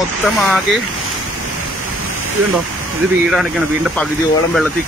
മൊത്തം ആകെ ഇതുണ്ടോ? ഇത് വീടാണ് നിൽക്കണം വീടിന്റെ പകുതിയോളം വെള്ളത്തിൽ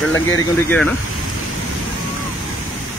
വെള്ളം കയറിക്കൊണ്ടിരിക്കുകയാണ്.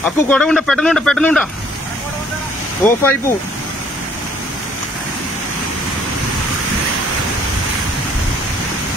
അക്കു കുടവുണ്ട? പെട്ടെന്നുണ്ട്? പെട്ടെന്നുണ്ടാ? ഓഫായി പോവും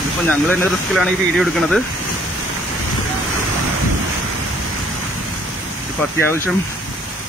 ഇപ്പൊ ഞങ്ങൾ തന്നെ റിസ്കിലാണ് ഈ വീഡിയോ എടുക്കുന്നത് ഇപ്പൊ അത്യാവശ്യം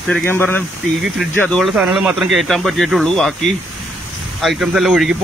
ശരിക്കും പറഞ്ഞ ടി വി ഫ്രിഡ്ജ് അതുപോലുള്ള സാധനങ്ങൾ മാത്രം കയറ്റാൻ പറ്റിയിട്ടുള്ളൂ. ബാക്കി ഐറ്റംസ് എല്ലാം ഒഴുകി